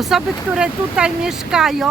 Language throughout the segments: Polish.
Osoby, które tutaj mieszkają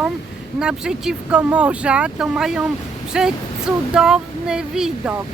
naprzeciwko morza, to mają przecudowny widok.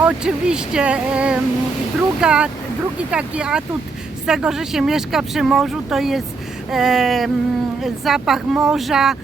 Oczywiście druga, drugi taki atut z tego, że się mieszka przy morzu, to jest zapach morza,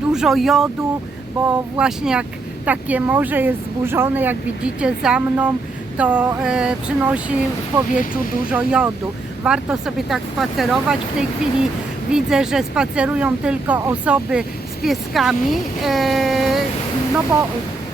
dużo jodu, bo właśnie jak takie morze jest zburzone, jak widzicie za mną, to e, przynosi w powietrzu dużo jodu. Warto sobie tak spacerować. W tej chwili widzę, że spacerują tylko osoby z pieskami, e, no bo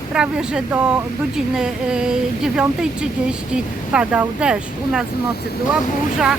prawie że do godziny e, 9.30 padał deszcz. U nas w nocy była burza.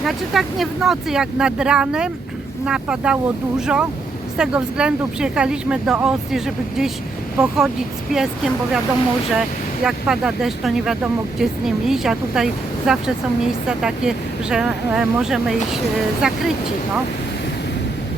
Znaczy tak nie w nocy, jak nad ranem napadało dużo. Z tego względu przyjechaliśmy do Ostry, żeby gdzieś pochodzić z pieskiem, bo wiadomo, że jak pada deszcz, to nie wiadomo gdzie z nim iść, a tutaj zawsze są miejsca takie, że e, możemy iść e, zakryci. No.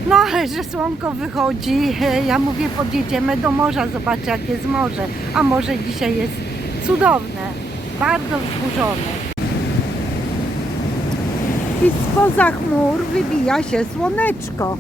No, ale że słonko wychodzi, e, ja mówię, podjedziemy do morza, zobaczę jak jest morze. A morze dzisiaj jest cudowne, bardzo wzburzone. I spoza chmur wybija się słoneczko.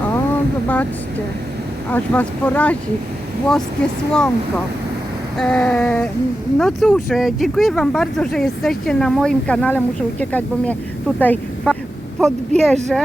O, zobaczcie, aż was porazi włoskie słonko. E, no cóż, e, dziękuję Wam bardzo, że jesteście na moim kanale. Muszę uciekać, bo mnie tutaj podbierze.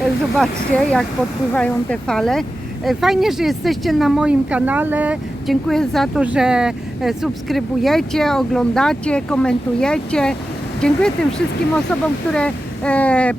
E, Zobaczcie, jak podpływają te fale. Fajnie, że jesteście na moim kanale. Dziękuję za to, że subskrybujecie, oglądacie, komentujecie. Dziękuję tym wszystkim osobom, które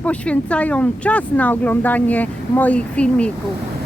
poświęcają czas na oglądanie moich filmików.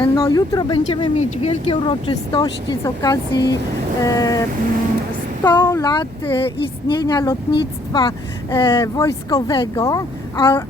E, No, jutro będziemy mieć wielkie uroczystości z okazji e, mm, 100 lat e, istnienia lotnictwa e, wojskowego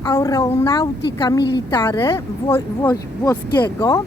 Aeronautica Militare wło- wło- włoskiego.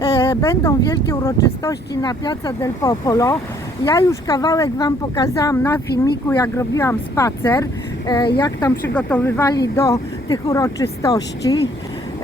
E, Będą wielkie uroczystości na Piazza del Popolo. Ja już kawałek Wam pokazałam na filmiku, jak robiłam spacer, e, jak tam przygotowywali do tych uroczystości.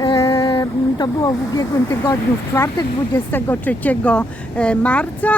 E, To było w ubiegłym tygodniu, w czwartek, 23 e, marca.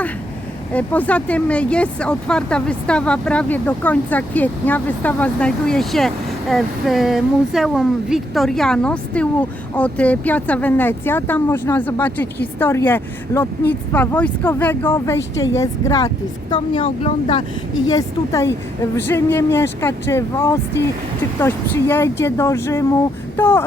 E, Poza tym jest otwarta wystawa prawie do końca kwietnia. Wystawa znajduje się w Muzeum Victoriano z tyłu od Piazza Wenecja. Tam można zobaczyć historię lotnictwa wojskowego. Wejście jest gratis. Kto mnie ogląda i jest tutaj w Rzymie mieszka, czy w Ostii, czy ktoś przyjedzie do Rzymu, to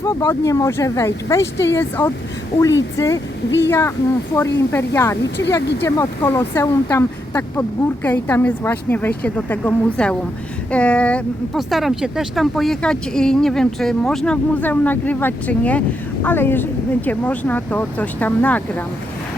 swobodnie może wejść. Wejście jest od ulicy Via mm, Fuori Imperiali, czyli jak idziemy od Koloseum, tam tak pod górkę i tam jest właśnie wejście do tego muzeum. E, postaram się też tam pojechać i nie wiem, czy można w muzeum nagrywać, czy nie, ale jeżeli będzie można, to coś tam nagram.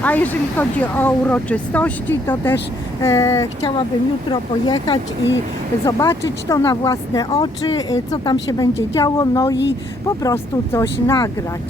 A jeżeli chodzi o uroczystości, to też e, chciałabym jutro pojechać i zobaczyć to na własne oczy, e, co tam się będzie działo, no i po prostu coś nagrać.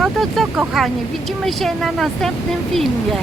No to co kochani, widzimy się na następnym filmie.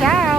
Ciao!